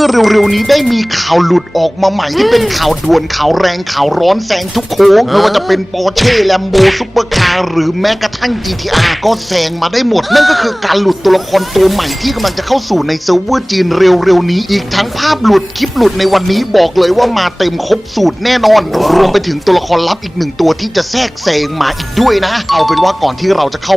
มื่อเร็วๆนี้ได้มีข่าวหลุดออกมาใหม่ที่เป็นข่าวด่วนข่าวแรงข่าวร้อนแซงทุกโค้งไม่ว่าจะเป็นปอร์เช่แลมโบซุปเปอร์คาร์หรือแม้กระทั่ง GTR ก็แซงมาได้หมด นั่นก็คือการหลุดตัวละครตัวใหม่ที่กำลังจะเข้าสู่ในเซิร์ฟเวอร์จีนเร็วๆนี้อีกทั้งภาพหลุดคลิปหลุดในวันนี้บอกเลยว่ามาเต็มครบสูตรแน่นอน รวมไปถึงตัวละครลับอีกหนึ่งตัวที่จะแทรกแซงมาอีกด้วยนะ เอาเป็นว่าก่อนที่เราจะเข้า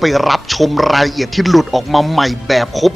ไปรับชมรายละเอียดที่หลุดออกมาใหม่แบบครบ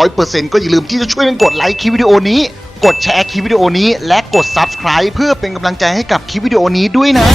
100%ก็อย่าลืมที่จะช่วยกันกดไลค์คลิปวิดีโอนี้ กดแชร์คลิปวิดีโอนี้ และกด Subscribe เพื่อเป็นกำลังใจให้กับคลิปวิดีโอนี้ด้วยนะ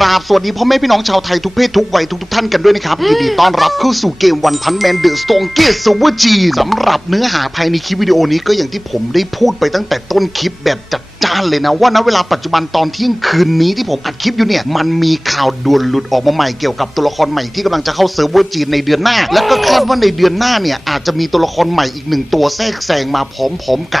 กราบสวัสดีพ่อแม่พี่น้องชาวไทยทุกเพศทุกวัยทุกทุกๆท่านกันด้วยนะครับยินดีต้อนรับเข้าสู่เกมวันพันแมนเดอะสโตงเกตซูเวอร์จีสำหรับเนื้อหาภายในคลิปวิดีโอนี้ก็อย่างที่ผมได้พูดไปตั้งแต่ต้นคลิปแบบจัด จ้านเลยนะว่าณเวลาปัจจุบันตอนเที่ยงคืนนี้ที่ผมอัดคลิปอยู่เนี่ยมันมีข่าวด่วนหลุดออกมาใหม่เกี่ยวกับตัวละครใหม่ที่กำลังจะเข้าเซิร์ฟเวอร์จีนในเดือนหน้า และก็คาดว่าในเดือนหน้าเนี่ยอาจจะมีตัวละครใหม่อีกหนึ่งตัวแทรกแซงมาพร้อมๆกั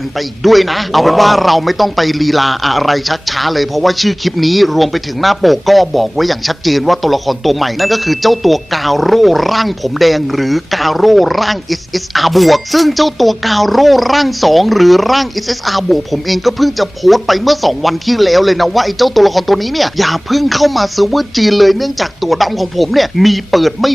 นไปอีกด้วยนะ เอาเป็นว่าเราไม่ต้องไปลีลาอะไรช้าๆเลย เพราะว่าชื่อคลิปนี้รวมไปถึงหน้าปกก็บอกไว้อย่างชัดเจนว่าตัวละครตัวใหม่นั่นก็คือเจ้าตัวกาโร่ร่างผมแดง หรือกาโร่ร่าง SSR บวกซึ่งเจ้าตัวกาโร่ร่าง 2 หรือร่าง SSR บวกผมเองก็เพิ่งจะโพสต์ไปเมื่อ 2 วันที่แล้วเลยนะว่าไอ้เจ้าตัวละครตัวนี้เนี่ยอย่าเพิ่งเข้ามาเซิร์ฟเวอร์จีนเลยเนื่องจากตัวดำของผมเนี่ยมีเปิดไม่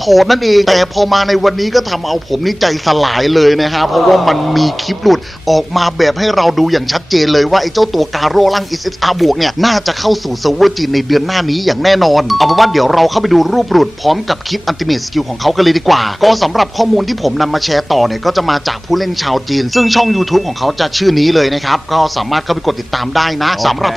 พอนั่นเอง แต่พอมาในวันนี้ก็ทำเอาผมนี่ใจสลายเลยนะฮะเพราะว่ามันมีคลิปหลุดออกมาแบบให้เราดูอย่างชัดเจนเลยว่าไอ้เจ้าตัวการโร่ร่าง SSR บวกเนี่ยน่าจะเข้าสู่เซิร์ฟเวอร์จีนในเดือนหน้านี้อย่างแน่นอน เอาเป็นว่าเดี๋ยวเราเข้าไปดูรูปหลุดพร้อมกับคลิปอันติเม e สกิลของเขากันเลยดีกว่า ก็สำหรับข้อมูลที่ผมนำมาแชร์ต่อเนี่ยก็จะมาจากผู้เล่นชาวจีน ซึ่งช่อง YouTube ของเขาจะชื่อนี้เลยนะครับก็สามารถเข้าไปกดติดตามได้นะสำหรับ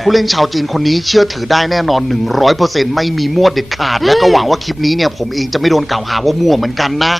ผู้เล่นชาวจีนคนนี้เชื่อถือได้แน่นอน 100%ไม่มีมั่วเด็ดขาด และก็หวังว่าคลิปนี้เนี่ยผมเองจะไม่โดนกล่าวหาว่ามั่วเหมือนกันนะ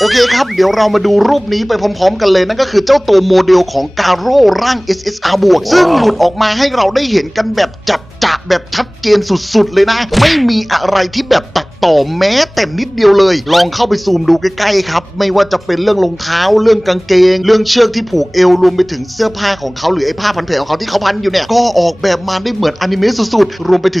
โอเคครับ เดี๋ยวเรามาดูรูปนี้ไปพร้อม ๆ กันเลย นั่นก็คือเจ้าตัวโมเดลของกาโร่ร่าง SSR บวก ซึ่งหลุดออกมาให้เราได้เห็นกันแบบจัดจะแบบชัดเจนสุดๆ เลยนะ ไม่มีอะไรที่แบบตัดต่อแม้แต่นิดเดียวเลย ลองเข้าไปซูมดูใกล้ๆครับ ไม่ว่าจะเป็นเรื่องรองเท้า เรื่องกางเกง เรื่องเชือกที่ผูกเอวรวมไปถึงเสื้อผ้าของเขาหรือไอ้ผ้าพันแผลของเขาที่เขาพันอยู่เนี่ย ก็ออกแบบมาได้เหมือนอนิเมะสุดๆ รวมไปถึ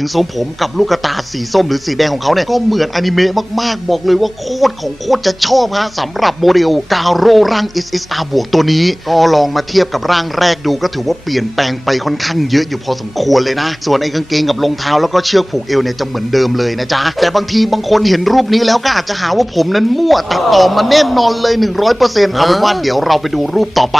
งทรงผมกับลูกตาสีส้มหรือสีแดงของเขาเนี่ย ก็เหมือนอนิเมะมากๆ บอกเลยว่าโคตรของโคตรจะชอบฮะสำหรับโมเดลกาโร่ร่าง SSR บวกตัวนี้ ก็ลองมาเทียบกับร่างแรกดูก็ถือว่าเปลี่ยนแปลงไปค่อนข้างเยอะอยู่พอสมควรเลยนะ ส่วนไอ้กางเกงกับรองเท้าแล้วก็เชือกผูกเอวเนี่ยจะเหมือนเดิมเลยนะจ๊ะ แต่บางทีบางคนเห็นรูปนี้แล้วก็อาจจะหาว่าผมนั้นมั่วตัดต่อมาแน่นอนเลย 100%เอาเป็นว่าเดี๋ยวเราไปดูรูปต่อไป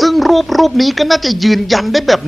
ซึ่งรูปรูปนี้ก็น่าจะยืนยันได้แบบ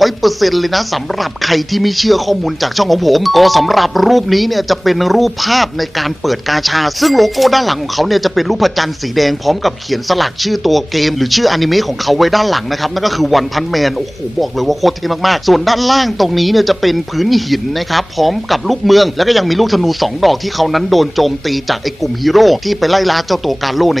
100%เลยนะสำหรับใครที่ไม่เชื่อข้อมูลจากช่องของผม ก็สำหรับรูปนี้เนี่ยจะเป็นรูปภาพในการเปิดกาชา ซึ่งโลโก้ด้านหลังของเขาเนี่ยจะเป็นรูปพระจันทร์สีแดงพร้อมกับเขียนสลักชื่อตัวเกม หรือชื่ออนิเมะของเขาไว้ด้านหลังนะครับนั่นก็คือวันพันแมนโอ้โหบอกเลยว่าโคตรเท่มากๆ ส่วนด้านล่างตรงนี้เนี่ยจะเป็นพื้นหินนะครับพร้อมกับลูกเมือง แล้วก็ยังมีลูกธนูสองดอกที่เขานั้นโดนโจมตีจากไอ้กลุ่มฮีโร่ที่ไปไล่ล่าเจ้าตัวการโล่ใน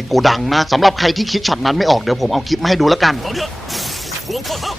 โกดังนะสำหรับใครที่คิดช็อตนั้นไม่ออกเดี๋ยวผมเอาคลิปมาให้ดูแล้วกันเอาเนี่ยรวมโทษครับ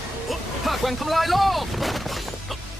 ถ้าแกว่งทำลายโลก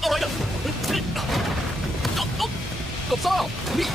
อะไรเนี่ยกบซ่นี่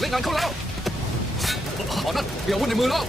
เล่นงานเขาแล้ว ตอนนั้นมีอาวุธในมือแล้ว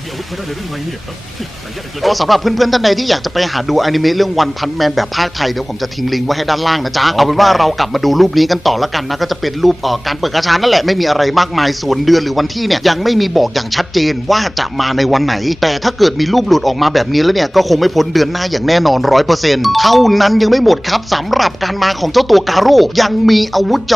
จะมีอาวุธไม่ได้เลยหรือไงเนี่ยฮะไหนแยกกันเลยก็สำหรับเพื่อนๆท่านใดที่อยากจะไปหาดูอนิเมะเรื่องวันพันแมนแบบภาคไทยเดี๋ยวผมจะทิ้งลิงก์ไว้ให้ด้านล่างนะจ๊ะเอาเป็นว่าเรากลับมาดูรูปนี้กันต่อแล้วกันนะก็จะเป็นรูปเอ่อการเปิดกระชานั่นแหละไม่มีอะไรมากมายส่วนเดือนหรือวันที่เนี่ยยังไม่มีบอกอย่างชัดเจนว่าจะมาในวันไหน แต่ถ้าเกิดมีรูปหลุดออกมาแบบนี้แล้วเนี่ยก็คงไม่พ้นเดือนหน้าอย่างแน่นอนร้อยเปอร์เซ็นต์เท่านั้นยังไม่หมดครับสำหรับการมาของเจ้าตัวกาโร่ยังมีอาวุธเฉ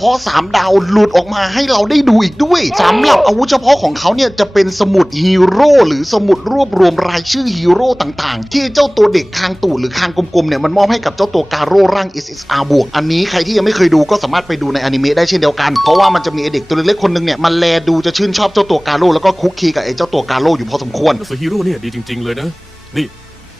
พาะ 3 ดาวหลุดออกมาให้เราได้ดูอีกด้วยสำหรับอาวุธเฉพาะของเขาเนี่ยจะเป็นสมุดฮีโร่หรือสมุดรวบรวมรายชื่อฮีโร่ต่างๆ ที่เจ้าตัวเด็กคางตูดหรือคางกลมๆเนี่ยมันมอบให้กับเจ้าตัวกาโร่ร่าง SSR บวกอันนี้ใครที่ยังไม่เคยดูก็สามารถไปดูในอนิเมะได้เช่นเดียวกัน เพราะว่ามันจะมีเด็กตัวเล็กๆคนหนึงเนี่ยมันแลดูจะชื่นชอบเจ้าตัวกาโร่แล้วก็คุกคีกับไอ้เจ้าตัวกาโร่อยู่พอสมควร หนังสือฮีโร่เนี่ยดีจริงๆเลยนะ นี่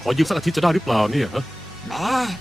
ขอยืมสักอาทิตย์จะได้หรือเปล่าเนี่ยฮะ แหม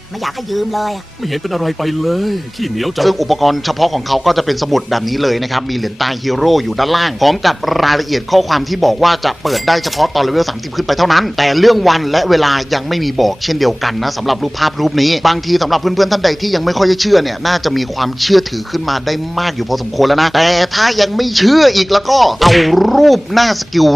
ไม่อยากให้ยืมเลยอะไม่เห็นเป็นอะไรไปเลย ขี้เหนียวจังซึ่งอุปกรณ์เฉพาะของเขาก็จะเป็นสมุดแบบนี้เลยนะครับ มีเหรียญใต้ฮีโร่อยู่ด้านล่าง พร้อมกับรายละเอียดข้อความที่บอกว่าจะเปิดได้เฉพาะตอนเลเวล30 ขึ้นไปเท่านั้น แต่เรื่องวันและเวลายังไม่มีบอกเช่นเดียวกันนะสำหรับรูปภาพรูปนี้ บางทีสำหรับเพื่อนๆท่านใดที่ยังไม่ค่อยจะเชื่อเนี่ยน่าจะมีความเชื่อถือขึ้นมาได้มากอยู่พอสมควรแล้วนะ แต่ถ้ายังไม่เชื่ออีกแล้วก็เอารูปหน้าสกิล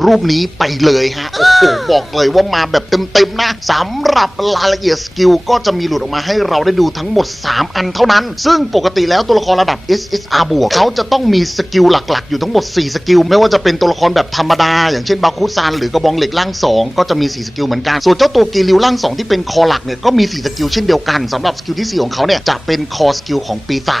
รูปนี้ไปเลยฮะโอ้โหบอกเลยว่ามาแบบเต็มๆนะสำหรับรายละเอียดสกิลก็จะมีหลุดออกมาให้เราได้ดูทั้งหมด 3 อันเท่านั้น ซึ่งปกติแล้วตัวละครระดับ SSR บวกเขาจะต้องมีสกิลหลักๆ อยู่ทั้งหมด 4 สกิล ไม่ว่าจะเป็นตัวละครแบบธรรมดา อย่างเช่นบาคุซานหรือกระบองเหล็กร่าง 2 ก็จะมี 4 สกิลเหมือนกัน ส่วนเจ้าตัวกีริวร่าง 2 ที่เป็นคอหลักเนี่ยก็มี 4 สกิลเช่นเดียวกันสำหรับสกิลที่ 4 ของเขาเนี่ยจะเป็นคอสกิลของปีศา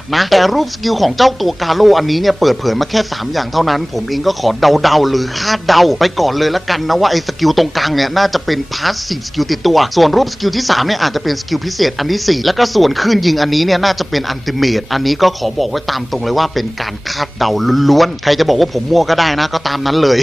จนะ แต่รูปสกิลของเจ้าตัวกาโลอันนี้เนี่ยเปิดเผยมาแค่ 3 อย่างเท่านั้น ผมเองก็ขอเดาๆหรือคาดเดาไปก่อนเลยละกันนะว่าไอ้สกิลตรงกลางเนี่ยน่าจะเป็นพาสซีฟสกิลติดตัว ส่วนรูปสกิลที่3เนี่ยอาจจะเป็นสกิลพิเศษอันที่ 4 แล้วก็ส่วนคลื่นยิงอันนี้เนี่ยน่าจะเป็นอันติเมตอันนี้ก็ขอบอกไว้ตามตรงเลยว่าเป็นการคาดเดาล้วนๆ ใครจะบอกว่าผมมั่วก็ได้นะก็ตามนั้นเลย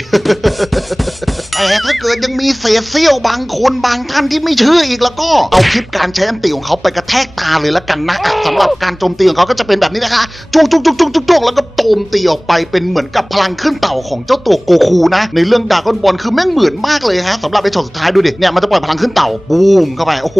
แต่ถ้าเกิดยังมีเศษเสี้ยวบางคนบางท่านที่ไม่เชื่ออีกแล้วก็เอาคลิปการใช้อันติของเขาไปกระแทกตาเลยแล้วกันนะสำหรับการโจมตีของเขาก็จะเป็นแบบนี้นะคะจุกจุกจุกจุกจุกจุกแล้วก็โจมตีออกไปเป็นเหมือนกับพลังขึ้นเต่าของเจ้าตัวโกคูนะ ในเรื่องดากอนบอลคือแม่งเหมือนมากเลยฮะสำหรับไอช็อตสุดท้ายดูดิเนี่ยมันจะปล่อยพลังขึ้นเต่าบูมเข้าไปโอ้โห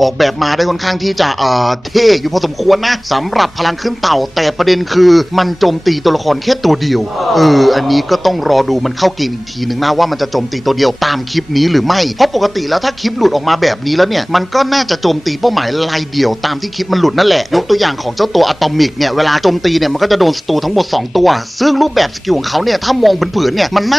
ออกแบบมาได้ค่อนข้างที่จะเอ่อเท่อยู่พอสมควรนะสำหรับพลังขึ้นเต่า แต่ประเด็นคือมันโจมตีตัวละครแค่ตัวเดียวเอออันนี้ก็ต้องรอดูมันเข้าเกมอีกทีหนึ่งนะว่ามันจะโจมตีตัวเดียวตามคลิปนี้หรือไม่ เพราะปกติแล้วถ้าคลิปหลุดออกมาแบบนี้แล้วเนี่ยมันก็น่าจะโจมตีเป้าหมายรายเดียวตามที่คลิปมันหลุดนั่นแหละยกตัวอย่างของเจ้าตัวอะตอมิกเนี่ยเวลาโจมตีเนี่ยมันก็จะโดนศัตรูทั้งหมด 2 ตัว ซึ่งรูปแบบสกิลของเขาเนี่ยถ้ามองเผินๆเนี่ยมันน่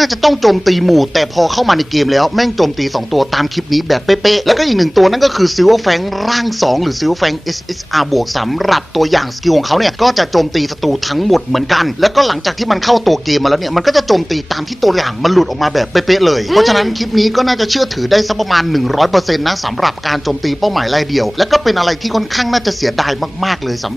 าจะต้องโจมตีหมู่ แต่พอเข้ามาในเกมแล้วแม่งโจมตี 2 ตัวตามคลิปนี้แบบเป๊ะๆแล้วก็อีกหนึ่งตัวนั่นก็คือซิลเวอร์แฟงร่าง 2 หรือซิลเวแฟง SSR บวกสำหรับตัวอย่างสกิลของเขาเนี่ยก็จะโจมตีศัตรูทั้งหมดเหมือนกัน แล้วก็หลังจากที่มันเข้าตัวเกมมาแล้วเนี่ยมันก็จะโจมตีตามที่ตัวอย่างมันหลุดออกมาแบบเป๊ะๆเลย เพราะฉะนั้นคลิปนี้ก็น่าจะเชื่อถือได้สักประมาณ 100%นะสำหรับการโจมตีเป้าหมายรายเดียว และก็เป็นอะไรที่ค่อนข้างน่าจะเสียดายมากๆ เลยสำ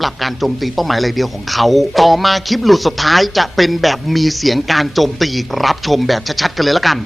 หรับการโจมตีเป้าหมายรายเดียวของเขา ต่อมาคลิปหลุดสุดท้ายจะเป็นแบบมีเสียงการโจมตีรับชมแบบชัดๆกันเลยละกัน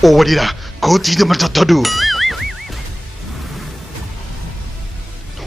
โอ้ดีนะโคจิจะมันจะดู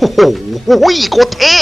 โอ้โหโคตรเท่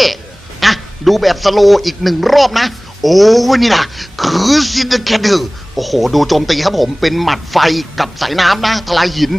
อะดูแบบสโลอีกหนึ่งรอบนะ โอ้นี่นะคือซินเดอร์แคเดอร์โอ้โห ดูโจมตีครับผมเป็นหมัดไฟกับสายน้ำนะ ทลายหิน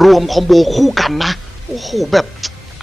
รวมคอมโบคู่กันนะ โอ้โห แบบ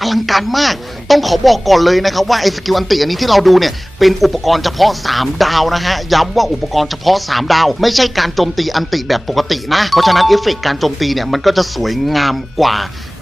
อลังการมาก ต้องขอบอกก่อนเลยนะครับว่าไอ้สกิลอันติอันนี้ที่เราดูเนี่ยเป็นอุปกรณ์เฉพาะ 3 ดาวนะฮะ ย้ำว่าอุปกรณ์เฉพาะ 3 ดาว ไม่ใช่การโจมตีอันติแบบปกตินะ เพราะฉะนั้นเอฟเฟกต์การโจมตีเนี่ยมันก็จะสวยงามกว่า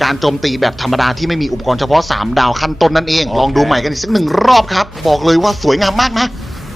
การโจมตีแบบธรรมดาที่ไม่มีอุปกรณ์เฉพาะ 3 ดาวขั้นต้นนั่นเอง ลองดูใหม่กันอีกสักหนึ่งรอบครับ บอกเลยว่าสวยงามมากนะ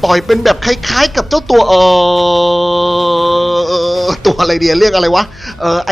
ต่อยเป็นแบบคล้ายๆ กับเจ้าตัวเออเอ่อ ตัวอะไรเดียเรียกอะไรวะเออไอ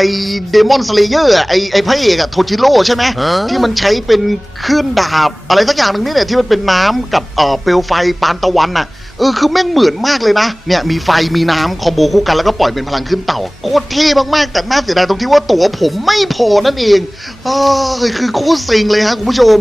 เดมอนสเลเยอร์ไอไอพระเอกอะโทจิโร่ใช่ไหมที่มันใช้เป็นคลื่นดาบ อะไรสักอย่างหนึ่งนี่แหละที่มันเป็นน้ำกับเออเปลวไฟปานตะวันอะเออคือแม่งเหมือนมากเลยนะเนี่ยมีไฟมีน้ำคอมโบคู่กันแล้วก็ปล่อยเป็นพลังขึ้นเต่าโคตรเท่มากๆแต่น่าเสียดายตรงที่ว่าตั๋วผมไม่พอนั่นเองเออคือโคตรเซ็งเลยฮะคุณผู้ชม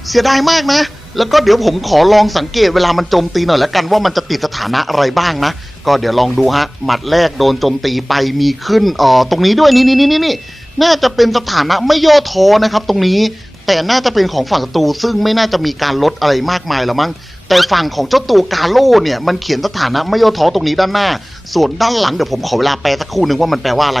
เสียดายมากนะ แล้วก็เดี๋ยวผมขอลองสังเกตเวลามันโจมตีหน่อยแล้วกันว่ามันจะติดสถานะอะไรบ้างนะ ก็เดี๋ยวลองดูฮะ หมัดแรกโดนโจมตีไปมีขึ้นเอ่อตรงนี้ด้วยนี่นี่นี่นี่น่าจะเป็นสถานะไม่ย่อท้อนะครับ ตรงนี้แต่น่าจะเป็นของฝั่งศัตรูซึ่งไม่น่าจะมีการลดอะไรมากมายแล้วมั้งแต่ฝั่งของเจ้าตัวกาโล่เนี่ยมันเขียนสถานะไม่ย่อท้อตรงนี้ด้านหน้า ส่วนด้านหลังเดี๋ยวผมขอเวลาแปลสักครู่หนึ่งว่ามันแปลว่าอะไร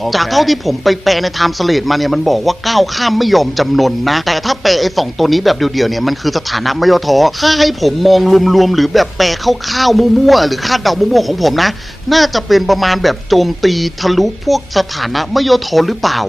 โอเคจากเท่าที่ผมไปแปลในไทม์สเลดมาเนี่ยมันบอกว่าก้าวข้ามไม่ยอมจำนนนะ แต่ถ้าแปลไอ้สองตัวนี้แบบเดียวๆเนี่ยมันคือสถานะไม่ย่อท้อถ้าให้ผมมองรวมๆหรือแบบแปลคร่าวๆมั่วๆหรือคาดเดามั่วๆของผมนะ น่าจะเป็นประมาณแบบโจมตีทะลุพวกสถานะไม่ย่อท้อหรือเปล่า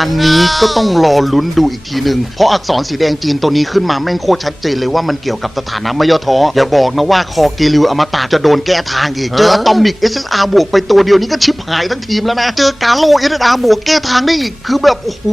อันนี้ก็ต้องรอลุ้นดูอีกทีหนึ่งเพราะอักษรสีแดงจีนตัวนี้ขึ้นมาแม่งโคตรชัดเจนเลยว่ามันเกี่ยวกับสถานะไม่ย่อท้ออย่าบอกนะว่าคอเกลิวอมตะจะโดนแก้ทางอีก เจออะตอมิก SSR บวกไปตัวเดียวนี้ก็ชิบหายทั้งทีมแล้วนะ เจอกาโล SSR บวกแก้ทางได้อีก คือแบบ โอ้โห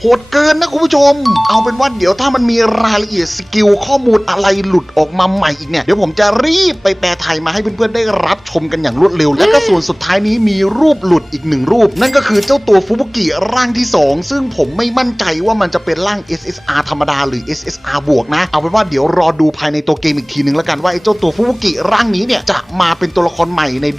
โหดเกินนะคุณผู้ชม เอาเป็นว่าเดี๋ยวถ้ามันมีรายละเอียดสกิลข้อมูลอะไรหลุดออกมาใหม่อีกเนี่ย เดี๋ยวผมจะรีบไปแปลไทยมาให้เพื่อนๆได้รับ ชมกันอย่างรวดเร็ว และก็ส่วนสุดท้ายนี้มีรูปหลุดอีกหนึ่งรูป นั่นก็คือเจ้าตัวฟูบุกิร่างที่ 2 ซึ่งผมไม่มั่นใจว่ามันจะเป็นร่าง SSR ธรรมดาหรือ SSR บวกนะ เอาเป็นว่าเดี๋ยวรอดูภายในตัวเกมอีกทีนึงแล้วกันว่าไอ้เจ้าตัวฟูบุกิร่างนี้เนี่ยจะมาเป็นตัวละครใหม่ในเ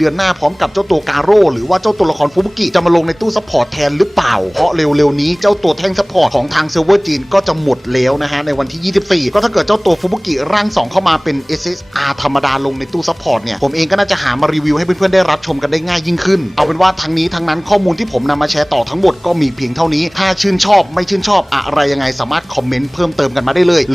ดือนหน้าพร้อมกับเจ้าตัวกาโร่หรือว่าเจ้าตัวละครฟูบุกิจะมาลงในตู้ซัพพอร์ตแทนหรือเปล่า เพราะเร็วๆนี้เจ้าตัวแท่งซัพพอร์ตของทางเซิร์ฟเวอร์จีนก็จะหมดแล้วนะฮะในวันที่ 24 ก็ถ้าเกิดเจ้าตัวฟูบุกิร่าง 2 เข้ามาเป็น SSR ธรรมดาลงในตู้ซัพพอร์ตเนี่ยผมเองก็น่าจะหามารีวิวให้เพื่อนๆได้รับชมกันได้ง่ายยิ่งขึ้น เอาเป็นว่าทั้งนี้ทั้งนั้นข้อมูลที่ผมนำมาแชร์ต่อทั้งหมดก็มีเพียงเท่านี้ ถ้าชื่นชอบไม่ชื่นชอบอะไรยังไงสามารถคอมเมนต์เพิ่มเติมกันมาได้เลย ห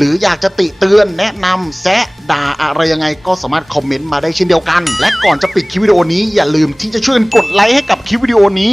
รืออยากจะติเตือนแนะนำแซะด่าอะไรยังไงก็สามารถคอมเมนต์มาได้เช่นเดียวกัน และก่อนจะปิดคลิปวิดีโอนี้อย่าลืมที่จะช่วยกันกดไลค์ให้กับคลิปวิดีโอนี้